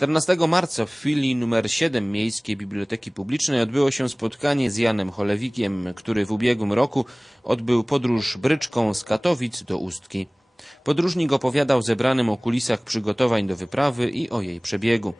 14 marca w filii numer 7 Miejskiej Biblioteki Publicznej odbyło się spotkanie z Janem Cholewikiem, który w ubiegłym roku odbył podróż bryczką z Katowic do Ustki. Podróżnik opowiadał zebranym o kulisach przygotowań do wyprawy i o jej przebiegu.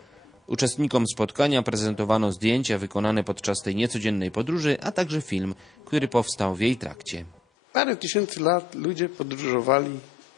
Uczestnikom spotkania prezentowano zdjęcia wykonane podczas tej niecodziennej podróży, a także film, który powstał w jej trakcie. Parę tysięcy lat ludzie podróżowali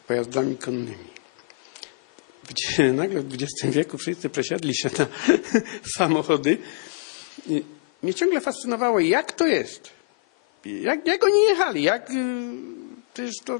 pojazdami konnymi. Gdzie nagle w XX wieku wszyscy przesiedli się na samochody. Mnie ciągle fascynowało, jak to jest. Jak, jak oni jechali, jak y, przecież to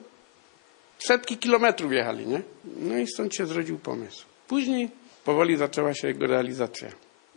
setki kilometrów jechali, nie? No i stąd się zrodził pomysł. Później powoli zaczęła się jego realizacja.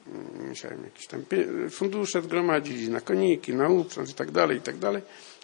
Mm, Musiałem jakieś tam fundusze zgromadzić na koniki, na uprzęt i tak dalej, i tak dalej.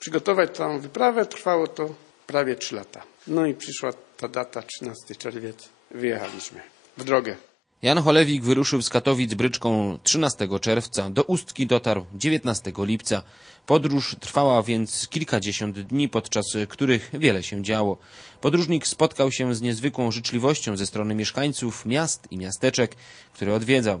Przygotować całą wyprawę trwało to prawie trzy lata. No i przyszła ta data, 13 czerwiec. Wyjechaliśmy w drogę. Jan Cholewik wyruszył z Katowic bryczką 13 czerwca, do Ustki dotarł 19 lipca. Podróż trwała więc kilkadziesiąt dni, podczas których wiele się działo. Podróżnik spotkał się z niezwykłą życzliwością ze strony mieszkańców miast i miasteczek, które odwiedzał.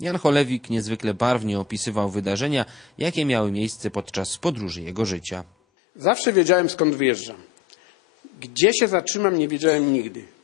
Jan Cholewik niezwykle barwnie opisywał wydarzenia, jakie miały miejsce podczas podróży jego życia. Zawsze wiedziałem, skąd wyjeżdżam. Gdzie się zatrzymam, nie wiedziałem nigdy.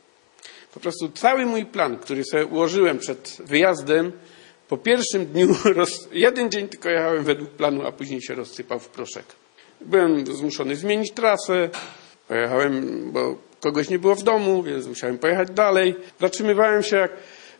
Po prostu cały mój plan, który sobie ułożyłem przed wyjazdem, po pierwszym dniu, roz... jeden dzień tylko jechałem według planu, a później się rozsypał w proszek. Byłem zmuszony zmienić trasę, pojechałem, bo kogoś nie było w domu, więc musiałem pojechać dalej. Zatrzymywałem się, jak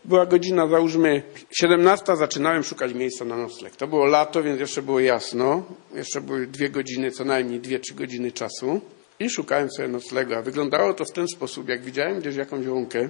była godzina, załóżmy 17, zaczynałem szukać miejsca na nocleg. To było lato, więc jeszcze było jasno. Jeszcze były dwie godziny, co najmniej dwie, trzy godziny czasu. I szukałem sobie noclegu. A wyglądało to w ten sposób, jak widziałem gdzieś jakąś łąkę,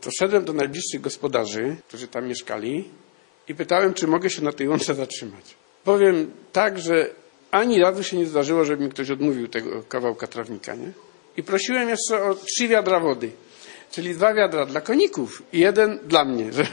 to szedłem do najbliższych gospodarzy, którzy tam mieszkali i pytałem, czy mogę się na tej łące zatrzymać. Powiem tak, że ani razu się nie zdarzyło, żeby mi ktoś odmówił tego kawałka trawnika, nie? I prosiłem jeszcze o trzy wiadra wody. Czyli dwa wiadra dla koników i jeden dla mnie, że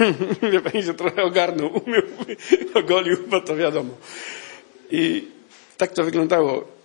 wie pani się trochę ogarnął, umył, ogolił, bo to wiadomo. I tak to wyglądało.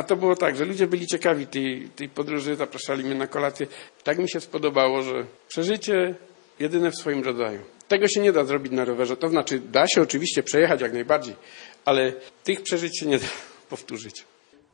A to było tak, że ludzie byli ciekawi tej, tej podróży, zapraszali mnie na kolację. Tak mi się spodobało, że przeżycie jedyne w swoim rodzaju. Tego się nie da zrobić na rowerze. To znaczy, da się oczywiście przejechać jak najbardziej, ale tych przeżyć się nie da powtórzyć.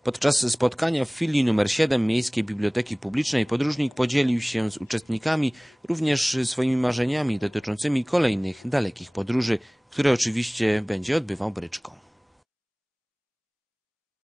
Podczas spotkania w filii numer 7 Miejskiej Biblioteki Publicznej podróżnik podzielił się z uczestnikami również swoimi marzeniami dotyczącymi kolejnych dalekich podróży, które oczywiście będzie odbywał bryczką.